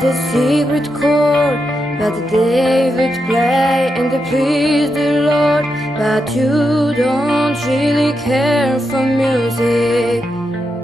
the secret chord that David play and they please the Lord. But you don't really care for music.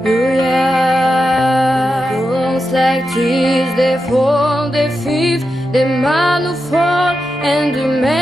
Hallelujah. Songs like these, they fall, they fifth, the minor fall, and the major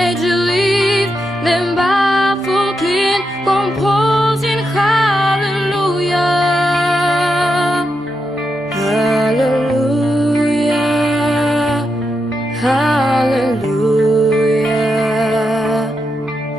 Hallelujah.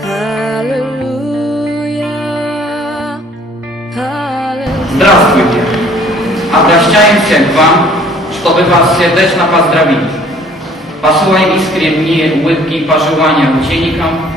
Hallelujah. Hallelujah. Здравствуйте! Обращаемся к вам, чтобы вас сердечно поздравить. Посылаем искренние улыбки и пожелания ученикам,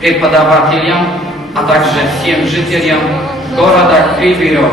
преподавателям, а также всем жителям города Кривый Рог.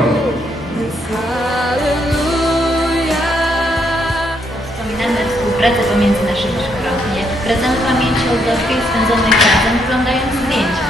Współpracę pomiędzy naszymi szkołami. Wracamy pamięci o gorzkiej spędzonej razem, oglądając zdjęcia.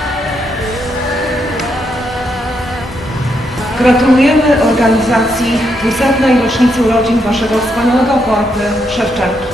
Gratulujemy organizacji 200. rocznicy urodzin Waszego wspaniałego poety Szewczenki.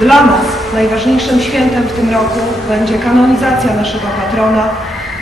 Dla nas najważniejszym świętem w tym roku będzie kanonizacja naszego patrona,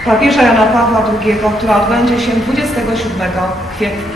papieża Jana Pawła II, która odbędzie się 27 kwietnia.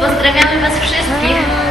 Pozdrawiamy Was wszystkich!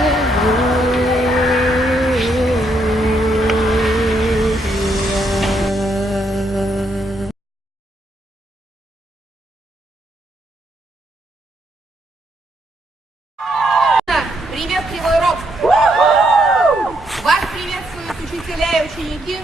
Привет, Кривой Рог! Вас приветствуют учителя и ученики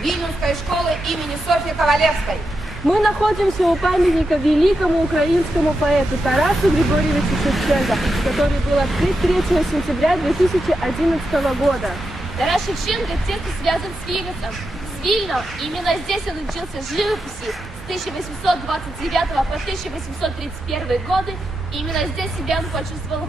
Вильнюсской школы имени Софьи Ковалевской. Мы находимся у памятника великому украинскому поэту Тарасу Григорьевичу Шевченко, который был открыт 3 сентября 2011 года. Тарас Шевченко тесно связан с Вильнюсом, с Вильно. Именно здесь он учился живописи с 1829 по 1831 годы. Именно здесь себя он почувствовал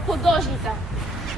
художником.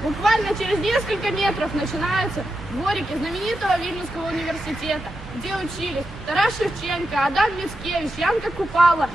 Буквально через несколько метров начинаются дворики знаменитого Вильнюсского университета, где учились Тарас Шевченко, Адам Мицкевич, Янка Купала,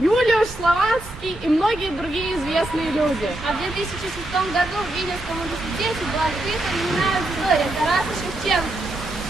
Юлиуш Словацкий и многие другие известные люди. А в 2006 году в Вильнюсском университете была открыта именная аудитория Тараса Шевченко.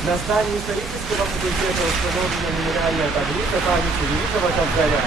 На здании исторического факультета установлена мемориальная таблица памяти великого Кобзаря.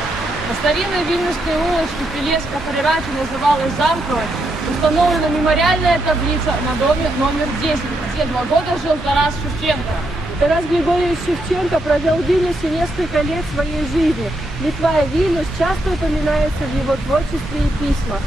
На старинной Вильнюсской улочке Пелешка Парирачи называлась Замковой, установлена мемориальная таблица на доме номер 10, где два года жил Тарас Шевченко. Тарас Григорьевич Шевченко провел в Вильнюсе несколько лет своей жизни. Литва и Вильнюс часто упоминаются в его творчестве и письмах.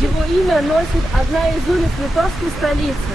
Его имя носит одна из улиц литовской столицы.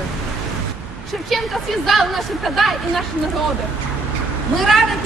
Шевченко связал наши года и наши народы. Мы рады